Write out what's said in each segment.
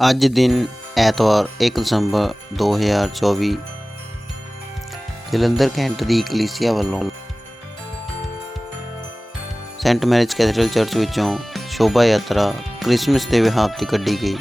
ਅੱਜ ਦਿਨ ਐਤਵਾਰ 1 ਦਸੰਬਰ 2024 ਜਲੰਧਰ ਕੈਂਟ ਦੀ ਕਲੀਸਿਆ ਵੱਲੋਂ ਸੈਂਟ ਮੈਰਿਜ ਕੈਥੇਡਰਲ ਚਰਚ ਵਿੱਚੋਂ ਸ਼ੋਭਾ ਯਾਤਰਾ ਕ੍ਰਿਸਮਸ ਦੇ ਵਿਹਾਰ ਤੇ ਕੱਢੀ ਗਈ।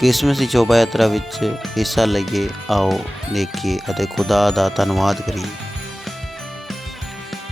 ਕ੍ਰਿਸਮਸ ਦੀ ਸ਼ੋਭਾ ਯਾਤਰਾ ਵਿੱਚ ਹਿੱਸਾ ਲਈਏ, ਆਓ ਦੇਖੀਏ ਅਤੇ ਖੁਦਾ ਦਾ ਧੰਨਵਾਦ ਕਰੀਏ।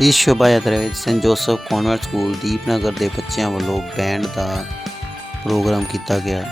ਇਸ ਸ਼ੋਭਾ ਯਾਤਰਾ ਵਿੱਚ saint Joseph convent school Deepnagar ਦੇ ਬੱਚਿਆਂ ਵੱਲੋਂ ਬੈਂਡ ਦਾ ਪ੍ਰੋਗਰਾਮ ਕੀਤਾ ਗਿਆ।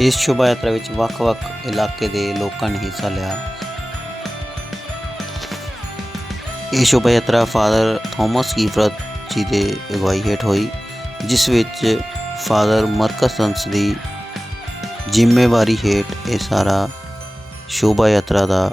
ਇਸ ਸ਼ੋਭਾ ਯਾਤਰਾ ਵਿੱਚ ਵੱਖ-ਵੱਖ ਇਲਾਕੇ ਦੇ ਲੋਕਾਂ ਨੇ ਹਿੱਸਾ ਲਿਆ। ਇਹ ਸ਼ੋਭਾ ਯਾਤਰਾ ਫਾਦਰ ਥਾਮਸ ਕੀਫਰਤ ਜੀ ਦੇ ਅਗਵਾਈ ਹੇਠ ਹੋਈ, ਜਿਸ ਵਿੱਚ ਫਾਦਰ ਮਰਕਸ ਹੰਸ ਦੀ ਜ਼ਿੰਮੇਵਾਰੀ ਹੇਠ ਇਹ ਸਾਰਾ ਸ਼ੋਭਾ ਯਾਤਰਾ ਦਾ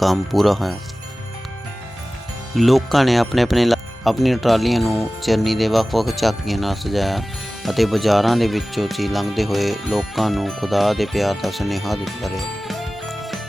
ਕੰਮ ਪੂਰਾ ਹੋਇਆ। ਲੋਕਾਂ ਨੇ ਆਪਣੇ ਆਪਣੇ ਆਪਣੀਆਂ ਟਰਾਲੀਆਂ ਨੂੰ ਚਰਨੀ ਦੇ ਵੱਖ-ਵੱਖ ਝਾਕੀਆਂ ਨਾਲ ਸਜਾਇਆ। ਅਤੇ ਬਾਜ਼ਾਰਾਂ ਦੇ ਵਿੱਚੋਂ ਦੀ ਲੰਘਦੇ ਹੋਏ ਲੋਕਾਂ ਨੂੰ ਖੁਦਾ ਦੇ ਪਿਆਰ ਦਾ ਸੁਨੇਹਾ ਦਿੱਤਾ ਰਿਹਾ।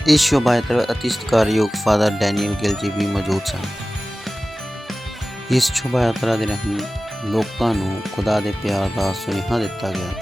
ਇਸ ਸ਼ੋਭਾ ਯਾਤਰਾ ਵਿੱਚ ਅਤੀ ਸਤਿਕਾਰਯੋਗ ਫਾਦਰ ਡੈਨੀਅਲ ਗਿਲ ਜੀ ਵੀ ਮੌਜੂਦ ਸਨ। ਇਸ ਸ਼ੋਭਾ ਯਾਤਰਾ ਦੇ ਰਾਹੀਂ ਲੋਕਾਂ ਨੂੰ ਖੁਦਾ ਦੇ ਪਿਆਰ ਦਾ ਸੁਨੇਹਾ ਦਿੱਤਾ ਗਿਆ।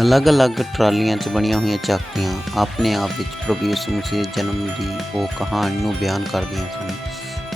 ਅਲੱਗ-ਅਲੱਗ ਟਰਾਲੀਆਂ 'ਚ ਬਣੀਆਂ ਹੋਈਆਂ ਝਾਕੀਆਂ ਆਪਣੇ ਆਪ ਵਿੱਚ ਪ੍ਰਭੂ ਯਿਸੂ ਮਸੀਹ ਦੇ ਜਨਮ ਦੀ ਉਹ ਕਹਾਣੀ ਨੂੰ ਬਿਆਨ ਕਰਦੀਆਂ ਸਨ,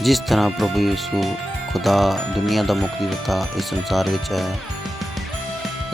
ਜਿਸ ਤਰ੍ਹਾਂ ਪ੍ਰਭੂ ਯਿਸੂ ਖੁਦਾ ਦੁਨੀਆ ਦਾ ਮੁਕਤੀ ਦਿੱਤਾ ਇਸ ਸੰਸਾਰ ਵਿੱਚ ਆਇਆ।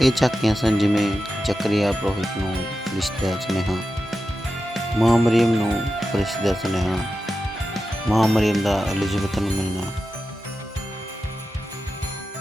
ਇਹ ਝਾਕੀਆਂ ਸਨ ਜਿਵੇਂ ਜ਼ਕਰੀਆ ਪ੍ਰੋਹਿਤ ਨੂੰ ਰਿਸ਼ਤੇ ਸੁਨੇਹਾ, ਮਾਂ ਮਰੀਮ ਨੂੰ ਫਰਿਸ਼ਤੇ ਸੁਨੇਹਾ, ਮਾਂ ਮਰੀਮ ਦਾ ਐਲਿਜ਼ਬeth ਨੂੰ ਮਿਲਣਾ।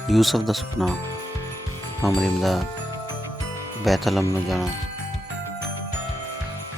ਯੂਸਫ ਦਾ ਸੁਪਨਾ, ਮਾਂ ਮਰੀਮ ਦਾ ਬੈਤਲਮ ਨੂੰ ਜਾਣਾ।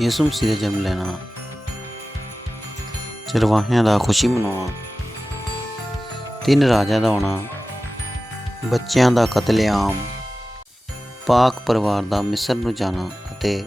ਯਿਸੂ ਮਸੀਹ ਦਾ ਜਨਮ ਲੈਣਾ। ਚਰਵਾਹਿਆਂ ਦਾ ਖੁਸ਼ੀ ਮਨਾਉਣਾ। ਤਿੰਨ ਰਾਜਿਆਂ ਦਾ ਆਉਣਾ। ਬੱਚਿਆਂ ਦਾ ਕਤਲੇਆਮ। ਪਾਕ ਪਰਿਵਾਰ ਦਾ ਮਿਸਰ ਨੂੰ ਜਾਣਾ ਅਤੇ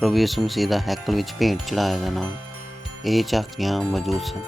ਪ੍ਰਭੂ ਯਿਸੂ ਮਸੀਹ ਦਾ ਹੈਕਲ ਵਿੱਚ ਭੇਂਟ ਚੜਾਇਆ ਜਾਣਾ, ਇਹ ਝਾਕੀਆਂ ਮੌਜੂਦ ਸਨ।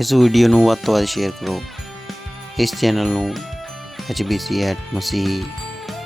ਇਸ ਵੀਡੀਓ ਨੂੰ ਵੱਧ ਤੋਂ ਵੱਧ ਸ਼ੇਅਰ ਕਰੋ। ਇਸ ਚੈਨਲ ਨੂੰ HBC ਮਸੀਹ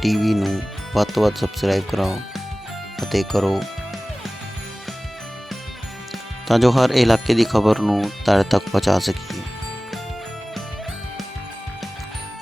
ਟੀਵੀ ਨੂੰ ਵੱਧ ਤੋਂ ਵੱਧ ਸਬਸਕ੍ਰਾਈਬ ਕਰਾਓ ਅਤੇ ਕਰੋ। ਤਾਂ ਜੋ ਹਰ ਇਲਾਕੇ ਦੀ ਖਬਰ ਨੂੰ ਤੁਹਾਡੇ ਤੱਕ ਪਹੁੰਚਾ ਸਕੀਏ।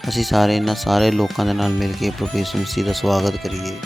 ਅਸੀਂ ਸਾਰੇ ਇਹਨਾਂ ਸਾਰੇ ਲੋਕਾਂ ਦੇ ਨਾਲ ਮਿਲ ਕੇ ਪ੍ਰਭੂ ਯਿਸੂ ਮਸੀਹ ਦਾ ਸਵਾਗਤ ਕਰੀਏ।